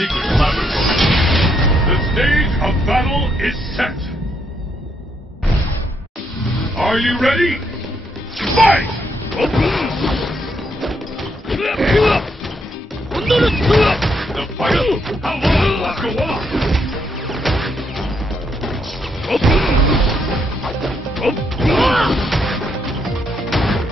secret laboratory. The stage of battle is set. Are you ready? Fight! The!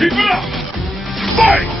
Keep it up. Fight!